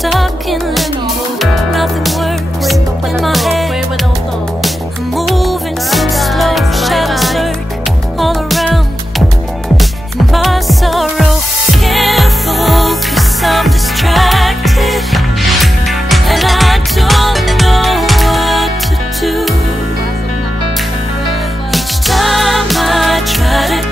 stuck in limbo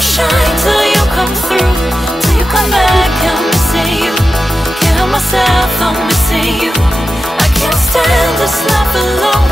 shine till you come through. Till you come back, I'm missing you? Can't help myself, I'm missing you? I can't stand this life alone.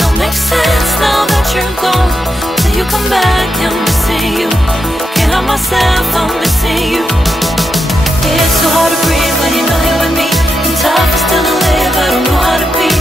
Don't make sense now that you're gone. Till you come back, I'm missing you? Can't help myself, I'm missing you? It's so hard to breathe when you're not here with me. And tough is still to live, I don't know how to be.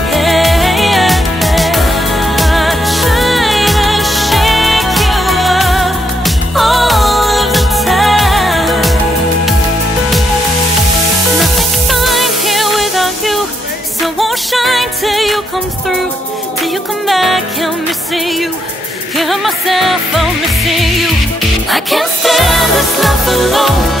I can't stand this life alone.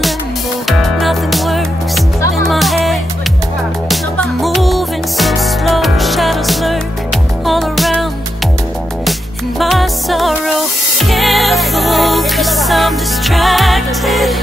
I'm distracted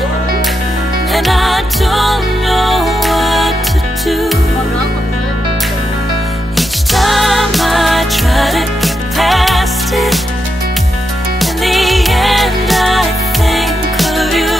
and I don't know what to do. Each time I try to get past it, in the end I think of you.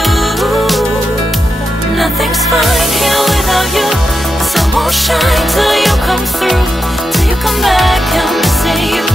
Nothing's fine here without you. The sun won't shine till you come through, till you come back. I'm missing you.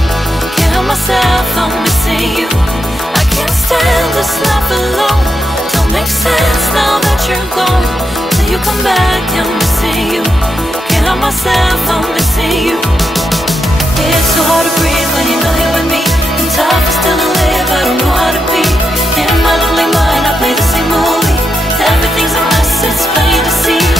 Can't help myself, I'm missing you can't stand this life alone. Don't make sense now that you're gone. Till you come back, I'm missing you. Can't help myself, I'm missing you. It's so hard to breathe when you're not here with me. And tough is still to live, I don't know how to be.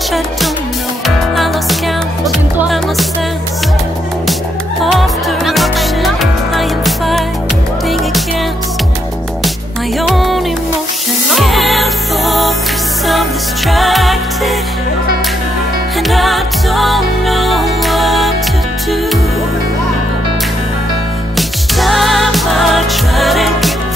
touch and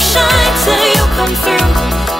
shine till you come through,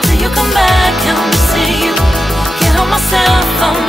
till you come back. I'm missing you. Can't help myself, I'm missing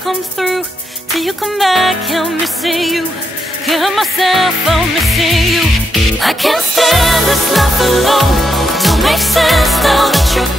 come through. Till you come back, I'm missing you. Help myself, I'm missing you. I can't stand this life alone. Don't make sense now that you're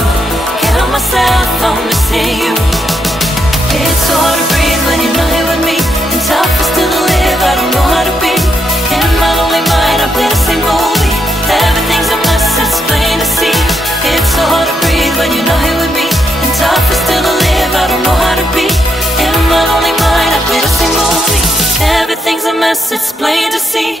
Mess, it's plain to see.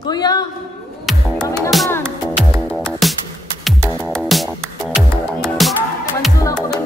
Kuya, kami naman. Panso na ako rin.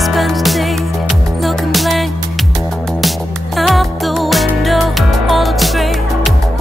Spend a day looking blank out the window. All looks great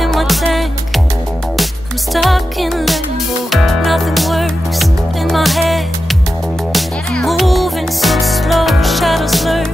in my tank. I'm stuck in limbo. Nothing works in my head. I'm moving so slow. Shadows lurk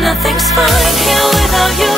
Nothing's fine here without you.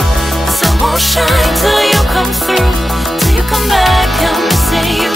Sun won't shine till you come through. Till you come back, I'm missing you.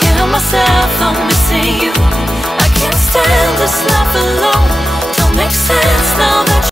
Can't help myself, I'm missing you? I can't stand this life alone. Don't make sense now that